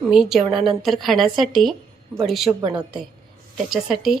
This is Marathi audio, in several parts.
मी जेवणानंतर खाण्यासाठी बडीशोप बनवते. त्याच्यासाठी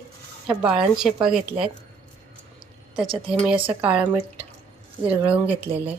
ह्या बाळण शेपा घेतल्या आहेत त्याच्यात हे मी असं काळं मीठ विरघळवून घेतलेलं आहे.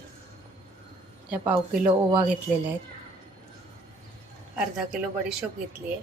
ह्या पाव किलो ओवा घेतलेल्या आहेत. अर्धा किलो बडीशोप घेतली आहे.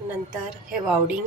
नंतर हे वावडिंग.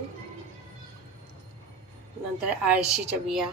नंतर आळशीच्या बिया.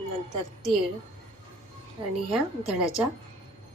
नंतर तीळ आणि ह्या धण्याच्या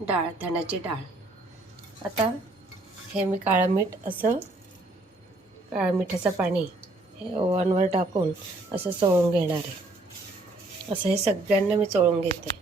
डाळ धण्याची डाळ. आता हे मी काळं मीठ असं काळं मिठाचं पाणी हे ओव्हनवर टाकून असं चोळून घेणार आहे. असं हे सगळ्यांना मी चोळून घेते.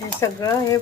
हे सगळं हे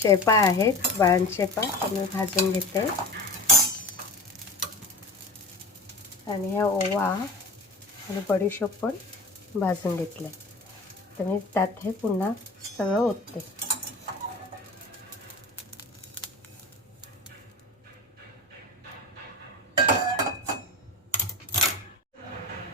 शेपा आहेत बाळण शेपा मी भाजून घेते. आणि ह्या ओवा आणि बडीशोप पण भाजून घेतले तर मी त्यात हे पुन्हा सगळं ओतते.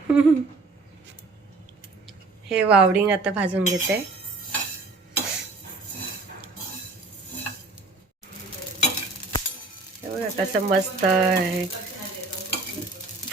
हे वावडिंग आता भाजून घेते. आता बघा मस्त आहे.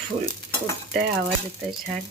फुल फुटतंय आवाज येतोय छान.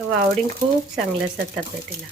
वावडिंग खूप चांगलं असतात तब्येतीला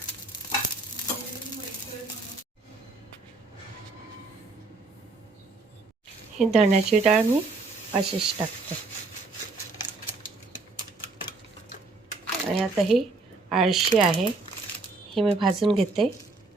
ही धण्याची डाळ मी अशीच टाकते. आणि आता ही आळशी आहे ही मी भाजून घेते.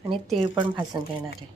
आणि तीळ पण भाजून घेणार आहे.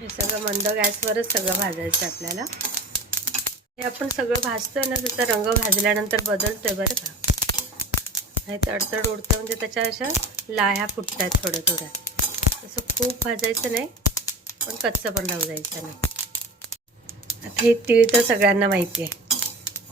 हे सगळं मंद गॅसवरच सगळं भाजायचं आहे आपल्याला. हे आपण सगळं भाजतोय ना त्याचा रंग भाजल्यानंतर बदलतोय बरं का. हे तडतड उडतं म्हणजे त्याच्या अशा लाह्या फुटतात आहेत थोड्या थोड्या. असं खूप भाजायचं नाही पण कच्चं पण राहू द्यायचं नाही. आता हे तीळ तर सगळ्यांना माहिती आहे.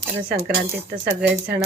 कारण संक्रांतीत तर सगळेच जण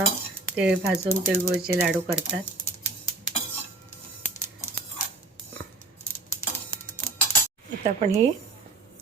तीळ भाजून तिळगुळचे लाडू करतात. आता आपण ही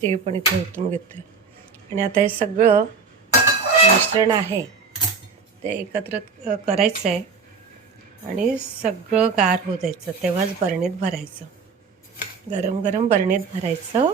तीळ पण इथे ओतून घेतो आणि आता हे सगळं मिश्रण आहे. ते एकत्र करायचं आहे आणि सगळं गार होऊ द्यायचं. तेव्हाच बरणीत भरायचं. गरम गरम बरणीत भरायचं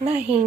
नाही.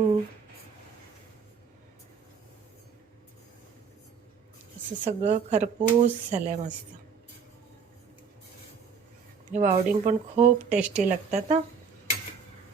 असं सगळं खरपूस झालं आहे मस्त. हे वावडिंग पण खूप टेस्टी लागतात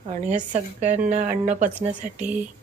आणि हे सगळ्यांना अन्न पचण्यासाठी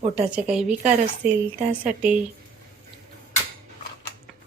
पोटाचे काही विकार असतील त्यासाठी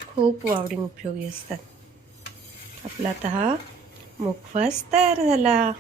खूप वावडिंग उपयोगी असतात. आपला आता हा मुखवास तयार झाला.